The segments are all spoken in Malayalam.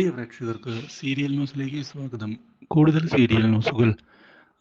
പ്രിയ പ്രേക്ഷകർക്ക് സീരിയൽ ന്യൂസിലേക്ക് സ്വാഗതം. കൂടുതൽ സീരിയൽ ന്യൂസുകൾ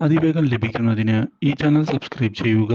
അതിവേഗം ലഭിക്കുന്നതിന് ഈ ചാനൽ സബ്സ്ക്രൈബ് ചെയ്യുക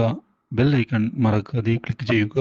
ബെൽ ഐക്കൺ മറക്കാതെ ക്ലിക്ക് ചെയ്യുക.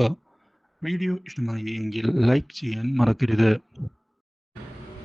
വീഡിയോ ഇഷ്ടമായി എങ്കിൽ ലൈക്ക് ചെയ്യാൻ മറക്കരുത്.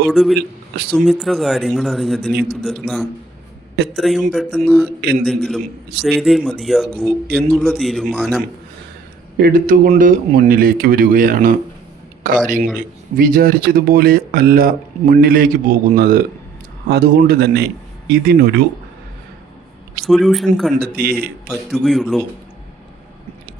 ഒടുവിൽ സുമിത്ര കാര്യങ്ങൾ അറിഞ്ഞതിനെ തുടർന്ന് എത്രയും പെട്ടെന്ന് എന്തെങ്കിലും ചെയ്തേ മതിയാകൂ എന്നുള്ള തീരുമാനം എടുത്തുകൊണ്ട് മുന്നിലേക്ക് വരികയാണ്. കാര്യങ്ങൾ വിചാരിച്ചതുപോലെ അല്ല മുന്നിലേക്ക് പോകുന്നത്. അതുകൊണ്ട് തന്നെ ഇതിനൊരു സൊല്യൂഷൻ കണ്ടെത്തിയേ പറ്റുകയുള്ളൂ.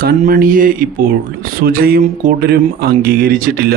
കൺമണിയെ ഇപ്പോൾ സുജയും കൂട്ടരും അംഗീകരിച്ചിട്ടില്ല.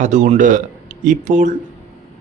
അതുകൊണ്ട് ഇപ്പോൾ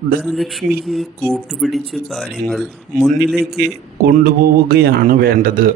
ധനലക്ഷ്മിയെ കൂട്ടുപിടിച്ച് കാര്യങ്ങൾ മുന്നിലേക്ക് കൊണ്ടുപോവുകയാണ് വേണ്ടത്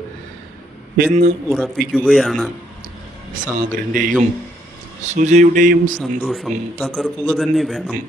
എന്ന് ഉറപ്പിക്കുകയാണ് സാഗറിന്റെയും സുജയുടെയും സന്തോഷം തകർക്കുക തന്നെ വേണം.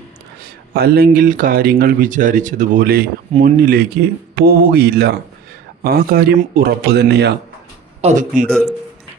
അല്ലെങ്കിൽ കാര്യങ്ങൾ വിചാരിച്ചതുപോലെ മുന്നിലേക്ക് പോവുകയില്ല. ആ കാര്യം ഉറപ്പ് തന്നെയാ. അതുകൊണ്ട്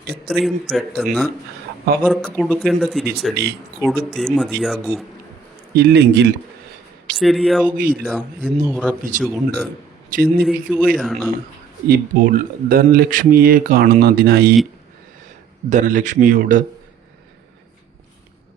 എത്രയും പെട്ടെന്ന് അവർക്ക് കൊടുക്കേണ്ട തിരിച്ചടി കൊടുത്തേ മതിയാകൂ. ഇല്ലെങ്കിൽ ശരിയാവുകയില്ല എന്ന് ഉറപ്പിച്ചുകൊണ്ട് ചെന്നിരിക്കുകയാണ് ഇപ്പോൾ ധനലക്ഷ്മിയെ കാണുന്നതിനായി. ധനലക്ഷ്മിയോട്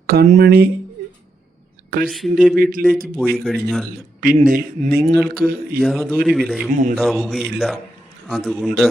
കൺമണി കൃഷിന്റെ വീട്ടിലേക്ക് പോയി കഴിഞ്ഞാൽ പിന്നെ നിങ്ങൾക്ക് യാതൊരു വിലയും ഉണ്ടാവുകയില്ല. അതുകൊണ്ട്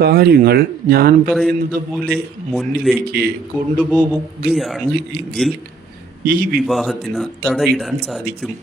കാര്യങ്ങൾ ഞാൻ പറയുന്നത് പോലെ മുന്നിലേക്ക് കൊണ്ടുപോവുകയാണ് എങ്കിൽ ഈ വിവാഹത്തിന് തടയിടാൻ സാധിക്കും.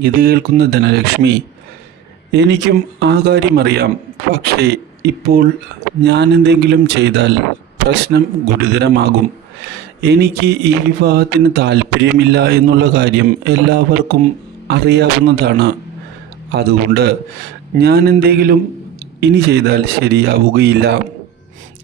ഇത് കേൾക്കുന്ന ധനലക്ഷ്മി എനിക്കും ആ കാര്യം അറിയാം. പക്ഷേ ഇപ്പോൾ ഞാൻ എന്തെങ്കിലും ചെയ്താൽ പ്രശ്നം ഗുരുതരമാകും. എനിക്ക് ഈ വിവാഹത്തിന് താല്പര്യമില്ല എന്നുള്ള കാര്യം എല്ലാവർക്കും അറിയാവുന്നതാണ്. അതുകൊണ്ട് ഞാൻ എന്തെങ്കിലും ഇനി ചെയ്താൽ ശരിയാവുകയില്ല.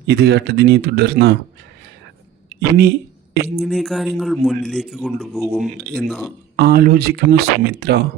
ഇത് കേട്ടതിനെ തുടർന്ന് ഇനി എങ്ങനെ കാര്യങ്ങൾ മുന്നിലേക്ക് കൊണ്ടുപോകും എന്ന് ആലോചിക്കുന്ന സുമിത്ര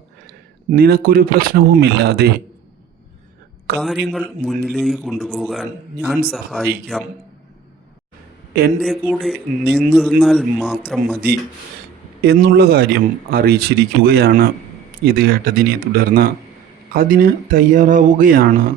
നിനക്കൊരു പ്രശ്നവുമില്ലാതെ കാര്യങ്ങൾ മുന്നിലേക്ക് കൊണ്ടുപോകാൻ ഞാൻ സഹായിക്കാം. എന്റെ കൂടെ നിന്നിരുന്നാൽ മാത്രം മതി എന്നുള്ള കാര്യം അറിയിച്ചിരിക്കുകയാണ്. ഇത് കേട്ടതിനെ തുടർന്ന് അതിന് തയ്യാറാവുകയാണ്.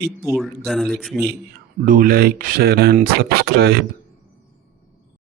ഇപ്പോൾ Dhanalakshmi. Do like share and subscribe.